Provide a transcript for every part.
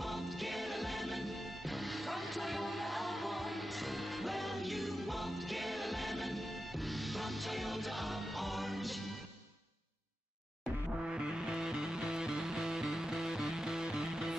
won't get a lemon from Toyota Well, you won't get a lemon from Toyota.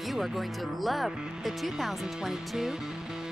You are going to love the 2022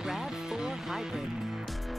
RAV4 Hybrid.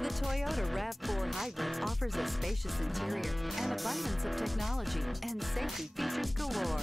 The Toyota RAV4 Hybrid offers a spacious interior, an abundance of technology, and safety features galore.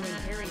When pairing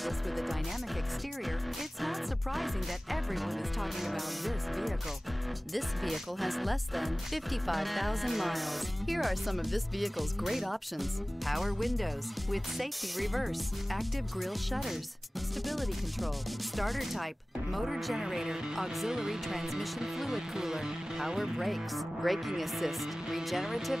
this with a dynamic exterior, it's not surprising that everyone is talking about this vehicle. This vehicle has less than 55,000 miles. Here are some of this vehicle's great options. Power windows with safety reverse, active grille shutters, stability control, starter type, motor generator, auxiliary transmission fluid cooler, power brakes, braking assist, regenerative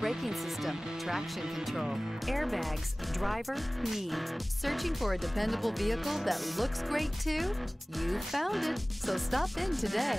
braking system, traction control, airbags, driver, knee. Searching for a dependable vehicle that looks great too? You found it, so stop in today.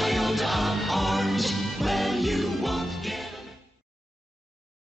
sailed on.